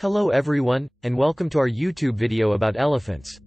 Hello everyone, and welcome to our YouTube video about elephants.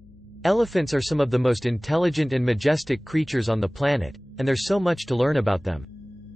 Elephants are some of the most intelligent and majestic creatures on the planet, and there's so much to learn about them.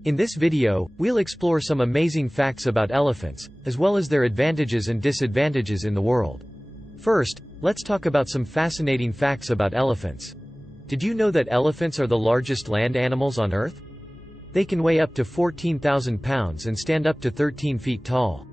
In this video, we'll explore some amazing facts about elephants, as well as their advantages and disadvantages in the world. First, let's talk about some fascinating facts about elephants. Did you know that elephants are the largest land animals on Earth? They can weigh up to 14,000 pounds and stand up to 13 feet tall.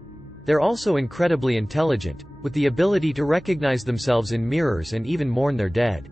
They're also incredibly intelligent, with the ability to recognize themselves in mirrors and even mourn their dead.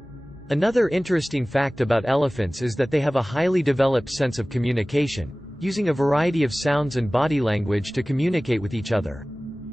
Another interesting fact about elephants is that they have a highly developed sense of communication, using a variety of sounds and body language to communicate with each other.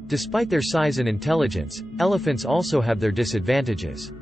Despite their size and intelligence, elephants also have their disadvantages.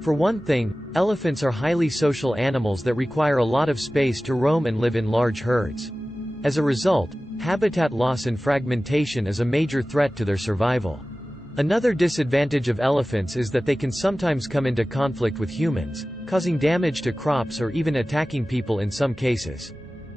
For one thing, elephants are highly social animals that require a lot of space to roam and live in large herds. As a result, Habitat loss and fragmentation is a major threat to their survival. Another disadvantage of elephants is that they can sometimes come into conflict with humans, causing damage to crops or even attacking people in some cases.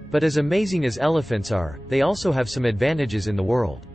But as amazing as elephants are, they also have some advantages in the world.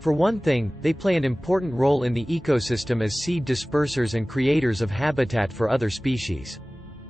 For one thing, they play an important role in the ecosystem as seed dispersers and creators of habitat for other species.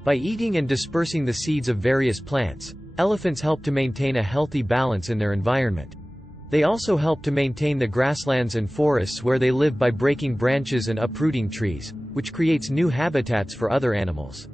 By eating and dispersing the seeds of various plants, Elephants help to maintain a healthy balance in their environment. They also help to maintain the grasslands and forests where they live by breaking branches and uprooting trees, which creates new habitats for other animals.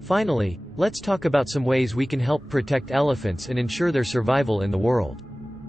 Finally, let's talk about some ways we can help protect elephants and ensure their survival in the world.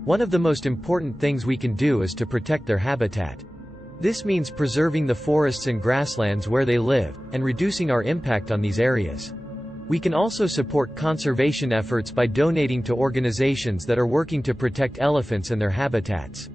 One of the most important things we can do is to protect their habitat. This means preserving the forests and grasslands where they live, and reducing our impact on these areas. We can also support conservation efforts by donating to organizations that are working to protect elephants and their habitats.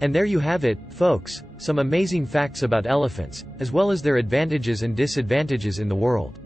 And there you have it, folks, some amazing facts about elephants, as well as their advantages and disadvantages in the world.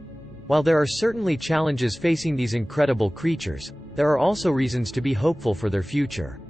While there are certainly challenges facing these incredible creatures, there are also reasons to be hopeful for their future.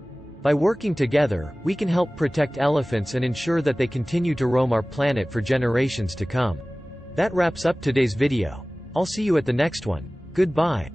By working together, we can help protect elephants and ensure that they continue to roam our planet for generations to come. That wraps up today's video. I'll see you at the next one. Goodbye.